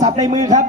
ศัพท์ในมือครับ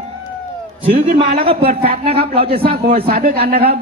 ถือขึ้นมาแล้วก็เปิดแฟลชนะครับ เราจะสร้างประวัติศาสตร์ด้วยกันนะครับ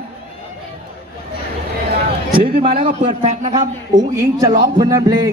ถือขึ้นมาแล้วก็เปิดแฟลชนะครับ อุ๋งอิงจะร้องผลงานเพลง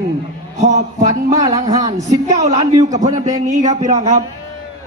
หอบฝันมาหลังหาน 19 ล้านวิวกับผลงานเพลงนี้ครับพี่น้องครับ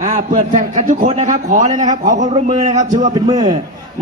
อ่า เปิดแฟลชกันทุกคนนะครับ ขอเลยนะครับ ขอความร่วมมือนะครับ ถือว่าเป็นมือ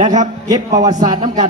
นะครับ เก็บประวัติศาสตร์น้ำกัน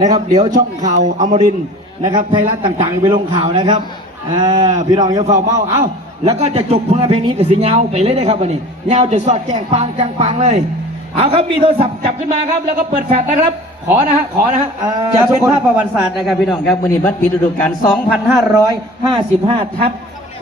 นะครับ เดี๋ยวช่องข่าวอมรินนะครับ ไทยรัฐต่างๆ ไปลงข่าวนะครับ อ่า พี่น้องอย่าเฝ้าเมา เอ้า แล้วก็จะจบผลงานเพลงนี้กับสิเงาไปเลยนะครับวันนี้เงาจะสอดแจ้งปังจังปังเลย เอาครับมีโทรศัพท์จับขึ้นมาครับ แล้วก็เปิดแฟลชนะครับ ขอนะฮะขอนะฮะอ่าจะเป็นทุกคภาพประวัติศาสตร์นะครับพี่น้องครับมือนี้บัตรปิดฤดูกาล2,555 ทับ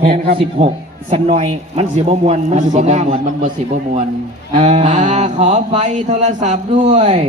แม่นครับ66สันหน่อยมันเสียบมวลมันเสีสิยบงามมวลมันบ่สิบมวลอ่าอ่าขอไฟโทรศัพท์ด้วยอ่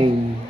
า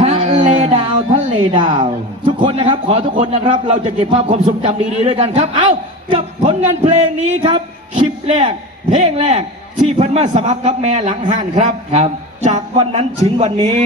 ทะเลดาวทะเลดาว ทุกคนนะครับขอทุกคนนะครับ เราจะเก็บภาพความทรงจำดีๆด้วยกันครับ เอากับผลงานเพลงนี้ครับ คลิปแรก เพลงแรก ที่เพันมาสมัครกับแม่หลังห่านครับครับ จากวันนั้นถึงวันนี้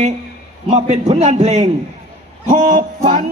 มาเป็นผลงานเพลงหอบฝัน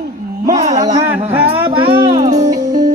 มาหลังห่านครับอ้า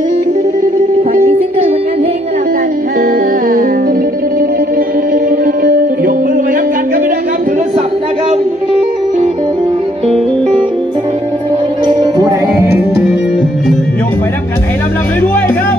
นับกันให้ลำลำด้วยๆครับ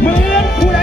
เหมือนผู้ใด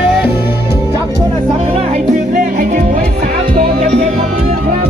จับโทรศัพท์มาให้ถึงเลขให้ถึงไว้สามตัวเต็มๆของมือครับ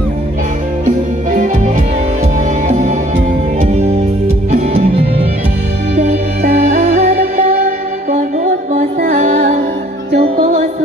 เด็กตาดำดำก่อนพูดบ่สางเจ้าก็โซ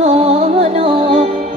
โน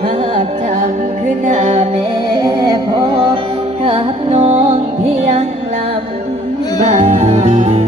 ภาพจำคือหน้าแม่พ่อกับน้องเพียงลำบาก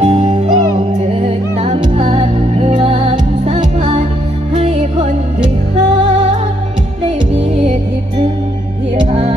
ง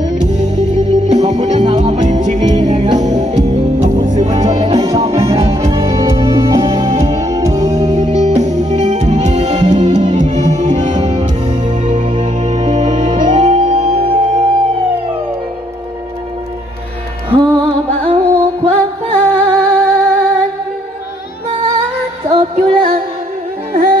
หั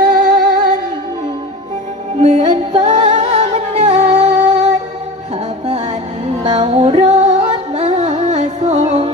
นเหมือนฟ้ามันนานพาบันเมารถมาส่ง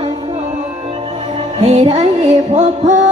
ให้ได้พบพ่อ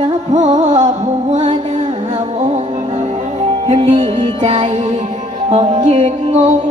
กับพ่อผัวหน้าวงดีใจห้องยืนงง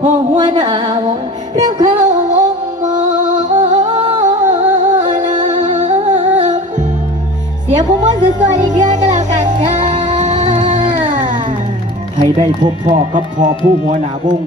พ่อหัวหน้าวงแล้วเข้าวงมอลำเสียงผู้มั่นสวย ได้พบพ่อกับพ่อผู้หัวหน้าวง